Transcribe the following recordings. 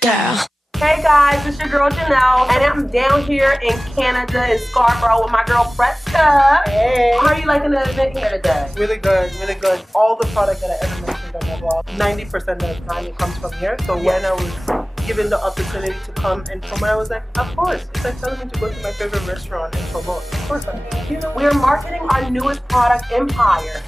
girl. Hey guys, it's your girl Janelle, and I'm down here in Canada in Scarborough with my girl Fresca. Hey. How are you liking the event here today? Really good, really good. All the product that I ever mentioned on my blog, 90% of the time it comes from here. So when I was given the opportunity to come and promote, I was like, of course. It's like telling me to go to my favorite restaurant and promote. Of course I am. You know, We're marketing our newest product, Empire.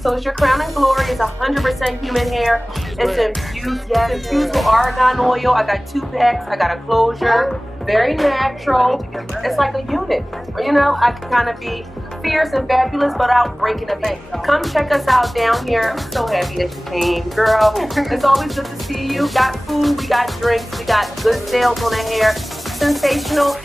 So it's your crown and glory. It's 100% human hair. It's infused, yes, infused with argan oil. I got two packs. I got a closure. Very natural. It's like a unit. You know, I can kind of be fierce and fabulous, but out breaking the bank. Come check us out down here. I'm so happy that you came, girl. It's always good to see you. Got food, we got drinks, we got good sales on the hair. Sensationnel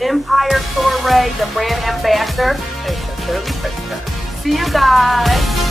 Empire Soiree, the brand ambassador. Hey, Shirley Fresca. See you guys.